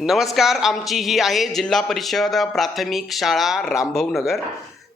नमस्कार आमची ही आहे जिल्हा परिषद प्राथमिक शाळा रामभाऊनगर.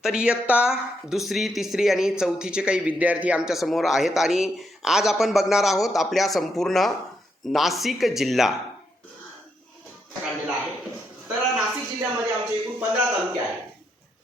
तर इयत्ता दुसरी तिसरी आणि चौथीचे काही विद्यार्थी आमच्यासमोर आहेत आणि आज आपण बघणार आहोत आपल्या संपूर्ण नाशिक जिल्हा. काढलेला आहे. तर नाशिक जिल्ह्यामध्ये आमचे एकूण पंधरा तालुके आहेत.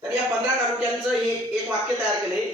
तर या पंधरा तालुक्यांचं एक एक वाक्य तयार केले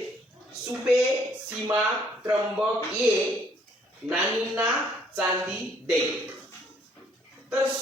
सुपे सीमा त्र्यंबक ये नानींना चांदी दे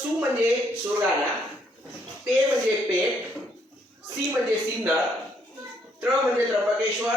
सु म्हणजे सुरगाणा पे म्हणजे पेट सी म्हणजे सिन्नर त्र म्हणजे त्र्यंबकेश्वर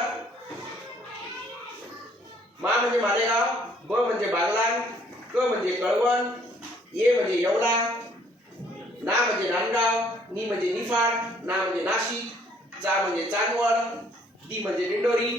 मा म्हणजे मालेगाव ब म्हणजे बागलान क म्हणजे कळवण ये म्हणजे येवला ना म्हणजे नांदगाव नी म्हणजे निफाड ना म्हणजे नाशिक चा म्हणजे चांदवड दी म्हणजे दिंडोरी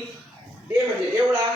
दे म्हणजे देवळा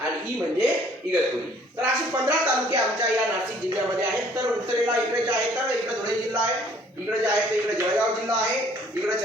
आणि ई म्हणजे इगतपुरी. तर असे पंधरा तालुके आमच्या या नाशिक जिल्ह्यामध्ये आहेत. तर उत्तरे इकडे जे आहे तर इकडे धुळे जिल्हा आहे इकडे जे आहे ते इकडे जळगाव जिल्हा आहे इकडे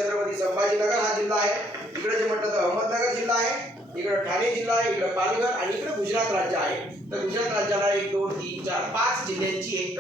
नगर हा जिल्हा आहे. इकडे जे म्हटलं तर अहमदनगर जिल्हा आहे. इकडे ठाणे जिल्हा आहे इकडे पालघर आणि इकडे गुजरात राज्य आहे. तर गुजरात राज्याला एक दोन तीन चार पाच जिल्ह्यांची एक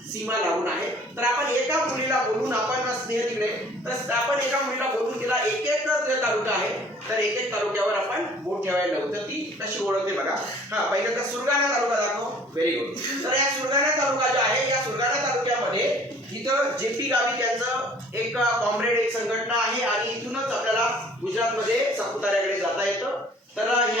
सीमा लागून आहे. तर आपण एका मुलीला बोलून आपण स्नेह तिकडे. तर आपण एका मुलीला बोलून तिला एक एक तालुका आहे. तर एक एक तालुक्यावर आपण बोट ठेवायला लावू. तर ती कशी ओळखते बघा. हा पहिलं तर सुरगाणा तालुका दाखव. व्हेरी गुड तर या सुरगाणा तालुका जो आहे या सुरगाणा तालुक्यामध्ये तिथं जेपी गावी त्यांचं एक कॉम्रेड एक संघटना आहे आणि इथूनच आपल्याला गुजरातमध्ये सापुताऱ्याकडे जाता येतं. तर हे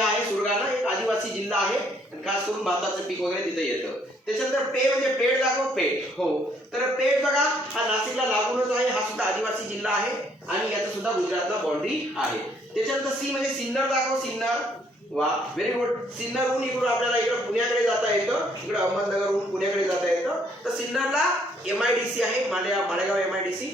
आहे सुरगाणा एक आदिवासी जिल्हा आहे. खास करून भाताचं पीक वगैरे तिथे येतं. त्याच्यानंतर पे म्हणजे पेठ दाखव पेठ हो. तर पेठ बघा हा नाशिकला लागूनच आहे हा सुद्धा आदिवासी जिल्हा आहे आणि याचा सुद्धा गुजरातला बाउंड्री आहे. त्याच्यानंतर सी म्हणजे सिन्नर दाखव सिन्नर. वा व्हेरी गुड सिन्नरहून इकडून आपल्याला इकडं पुण्याकडे जाता येतं इकडं अहमदनगरहून पुण्याकडे जाता येतं. तर सिन्नरला एम आय डी सी आहे Malegaon Malegaon M I D C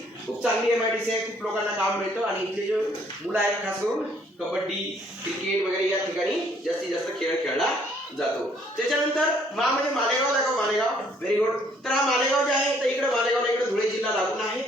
खूप चांगली एम आय डी सी आहे खूप लोकांना काम मिळतं आणि इथले जे मुलं आहेत खास करून कबड्डी क्रिकेट वगैरे या ठिकाणी जास्तीत जास्त खेळ खेळला जातो. त्याच्यानंतर मा म्हणजे मालेगाव दाखव मालेगाव. व्हेरी गुड तर हा मालेगाव जे आहे तर इकडे मालेगावला इकडे धुळे जिल्हा लागून आहे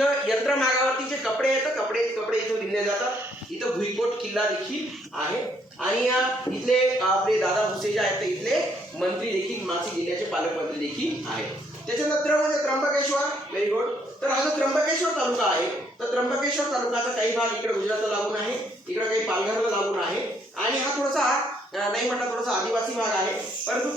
इथं यंत्रमागावरती जे कपडे आहेत कपडे कपडे इथं दिले जातात. इथं भुईकोट किल्ला देखील आहे. आणि या इथले आपले दादा भुसे जे आहेत इथले मंत्री देखील नाशिक जिल्ह्याचे पालकमंत्री देखील आहेत. त्याच्यानंतर म्हणजे त्र्यंबकेश्वर. व्हेरी गुड तर हा जो त्र्यंबकेश्वर तालुका आहे तर त्र्यंबकेश्वर तालुक्याचा काही भाग इकडे गुजरातला लागून आहे इकडे काही पालघरला लागून आहे. आणि हा थोडासा नाही म्हटलं थोडासा आदिवासी भाग आहे. परंतु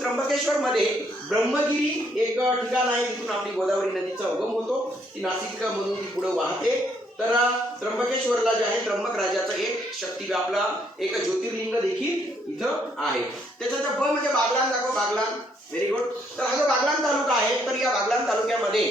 त्र्यंबकेश्वर मध्ये ब्रह्मगिरी एक ठिकाण आहे तिथून आपली गोदावरी नदीचा उगम होतो. ती नाशिक मधून ती पुढे वाहते. तर त्र्यंबकेश्वरला जे आहे त्र्यंबक राजाचं एक शक्ती आपला एक ज्योतिर्लिंग देखील इथं आहे. त्याच्यानंतर ब म्हणजे बागलान दाखव बागलान. व्हेरी गुड तर हा जो बागलान तालुका आहे तर या बागलान तालुक्यामध्ये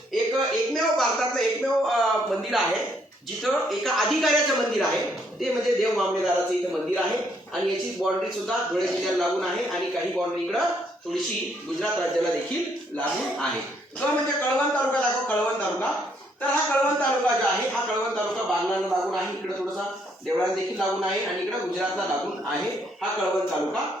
एक एकमेव भारतातलं एकमेव मंदिर आहे. जिथं एका अधिकाऱ्याचं मंदिर आहे ते म्हणजे देव मामलेदाराचं इथं मंदिर आहे. आणि याची बाउंड्री सुद्धा धुळे जिल्ह्याला लागून आहे आणि काही बाउंड्री इकडं थोडीशी गुजरात राज्याला देखील लागून आहे. क म्हणजे कळवण तालुका दाखव कळवण तालुका. तर हा कळवण तालुका जो आहे हा कळवण तालुका बांगलाला लागून आहे. इकडं थोडासा देवळाला देखील लागून आहे आणि इकडे गुजरातला लागून आहे हा कळवण तालुका.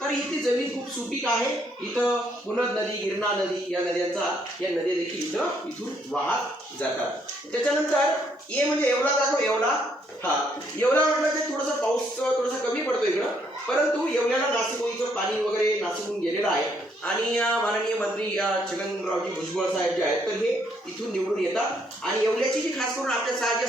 तर इथली जमीन खूप सुपीक आहे. इथं पुनद नदी गिरणा नदी या नद्यांचा या नद्या देखील इथं इथून वाहत जातात. त्याच्यानंतर ये म्हणजे येवला दाखव येवला. हा. येवला म्हटलं ते थोडंसं पाऊस थोडंसं कमी पडतो इकडं. परंतु येवल्याला नाशिक इथं पाणी वगैरे नाशिकहून गेलेलं आहे. आणि माननीय मंत्री छगनरावजी भुजबळ साहेब जे आहेत तर हे इथून निवडून येतात. आणि येवल्याची जी खास करून आपल्या सा ज्या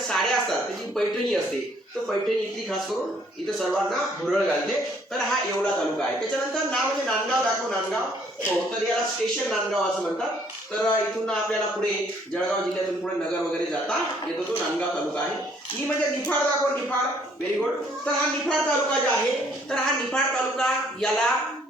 साड्या असतात त्याची पैठणी असते तर पैठणी इथली खास करून इथं सर्वांना भुरळ घालते. तर हा येवला तालुका आहे. त्याच्यानंतर नाव म्हणजे नांदगाव दाखव नांदगाव. हो तर याला स्टेशन नांदगाव असं म्हणतात. तर इथून आपल्याला पुढे जळगाव जिल्ह्यातून पुढे नगर वगैरे जाता येतो तो नांदगाव तालुका आहे. ही म्हणजे निफाड दाखव निफाड. व्हेरी गुड तर हा निफाड तालुका जो आहे तर हा निफाड तालुका याला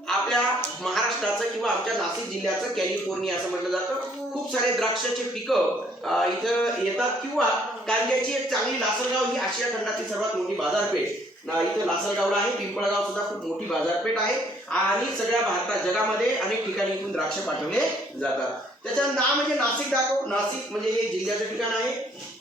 आपल्या महाराष्ट्राचं किंवा आमच्या नाशिक जिल्ह्याचं कॅलिफोर्निया असं म्हटलं जातं. खूप सारे द्राक्षाचे पिकं इथं येतात. किंवा कांद्याची एक चांगली लासलगाव ही आशिया खंडातील सर्वात मोठी बाजारपेठ. इथं लासलगावला आहे. पिंपळगाव सुद्धा खूप मोठी बाजारपेठ आहे. आणि सगळ्या भारतात जगामध्ये अनेक ठिकाणी इथून द्राक्ष पाठवले जातात. त्याच्यात नाव म्हणजे नाशिक दाखव नाशिक म्हणजे हे जिल्ह्याचं ठिकाण आहे.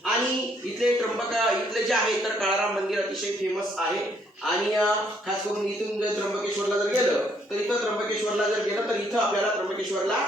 आणि इथले त्र्यंबका इथले जे आहे तर काळाराम मंदिर अतिशय फेमस आहे. आणि खास करून इथून जर त्र्यंबकेश्वरला जर गेलं तर इथं त्र्यंबकेश्वरला जर गेलं तर इथं आपल्याला त्र्यंबकेश्वरला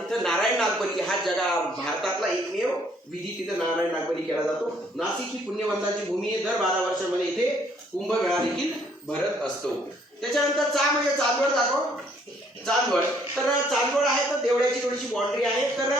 तिथं नारायण नागबली हा जगा भारतातला एकमेव विधी तिथं नारायण नागबली केला जातो. नाशिक ही पुण्यवंतांची भूमी आहे. दर बारा वर्षामध्ये इथे कुंभमेळा देखील भरत असतो. त्याच्यानंतर चा म्हणजे चांदवड दाखव. चांदवड. तर चांदवड आहे तर देवड्याची थोडीशी बाउंड्री आहे. तर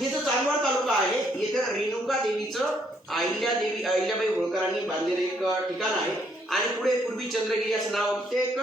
हे जो चांदवड तालुका आहे येथे रेणुका देवीचं अहिल्या देवी अहिल्याबाई होळकरांनी बांधलेलं एक ठिकाण आहे. आणि पुढे पूर्वी चंद्रगिरी असं नाव ते एक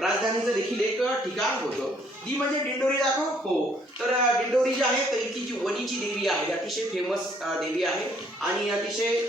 राजधानीचं देखील एक ठिकाण होतं. ती म्हणजे दिंडोरी दाखव? हो. तर डिंडोरी दिंडोरी जी आहे तर इथली जी वणीची देवी आहे अतिशय फेमस देवी आहे. आणि अतिशय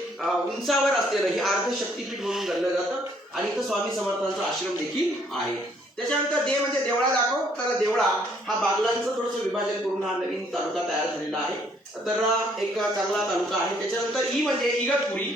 उंचावर असलेलं हे अर्धशक्तीपीठ म्हणून गणलं जातं. आणि इथं स्वामी समर्थांचा आश्रम देखील आहे. त्याच्यानंतर दे म्हणजे देवळा दाखव. तर देवळा हा बागलांचं थोडंसं विभाजन करून हा नवीन तालुका तयार झालेला आहे. तर एक चांगला तालुका आहे. त्याच्यानंतर ई म्हणजे इगतपुरी.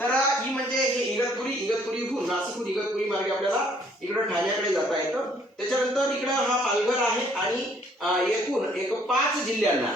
तर ई म्हणजे हे इगतपुरी इगतपुरीहून नाशिकहून इगतपुरी मार्गे आपल्याला इकडं ठाण्याकडे जाता येतं. त्याच्यानंतर इकडं हा पालघर आहे आणि एकूण एक पाच जिल्ह्यांना.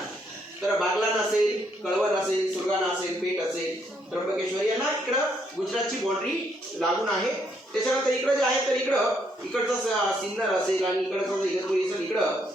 तर बागलान असेल कळवण असेल सुरगाणा असेल पेठ असेल त्र्यंबकेश्वर यांना इकडं गुजरातची बॉन्ड्री लागून आहे. त्याच्यानंतर इकडं जे आहे तर इकडं इकडचं सिन्नर असेल आणि इकडचं इगतपुरी असेल इकडं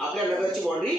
आपल्या नगरची बाउंड्री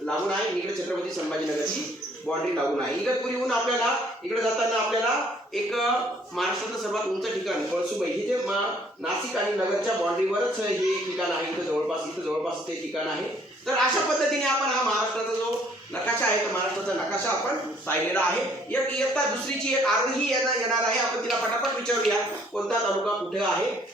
लागून आहे. इकडे छत्रपती संभाजीनगरची बाउंड्री लागून आहे. इगतपुरीहून आपल्याला इकडे जाताना आपल्याला एक अं, महाराष्ट्राचं सर्वात उंच ठिकाण कळसुबाई. हे जे मा- नाशिक आणि नगरच्या बाउंड्रीवरच हे ठिकाण आहे इथं जवळपास इथं जवळपास ते ठिकाण आहे. तर अशा पद्धतीने आपण हा महाराष्ट्राचा जो नकाशा आहे तर महाराष्ट्राचा नकाशा आपण पाहिलेला आहे. एक इयत्ता दुसरीची एक आरोही येणार येणार आहे. आपण तिला पटापट विचारूया कोणता तालुका कुठे आहे?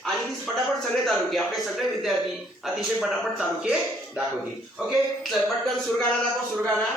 आणि ती पटापट सगळे तालुके आपले सगळे विद्यार्थी अतिशय पटापट तालुके दाखवतील. ओके चल पटकन सुरगाणा दाखव सुरगाणा.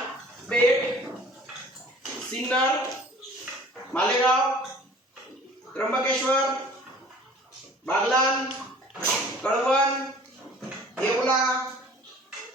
पेठ सिन्नर मालेगाव त्र्यंबकेश्वर बागलान कळवण येवला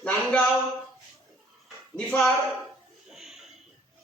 नांदगाव निफाड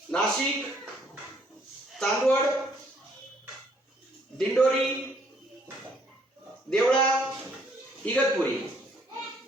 नाशिक चांदवड दिंडोरी देवळा इगतपुरी.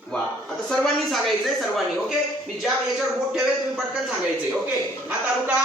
वा आता सर्वांनी सांगायचंय सर्वांनी ओके? मी ज्या याच्यावर बोट ठेवेल तुम्ही पटकन सांगायचंय ओके? हा तालुका?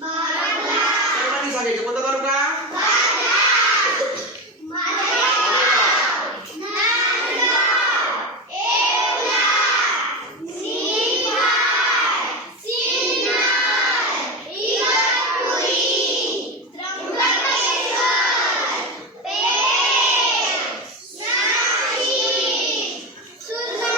सर्वांनी सांगायचं. कोणता तालुका?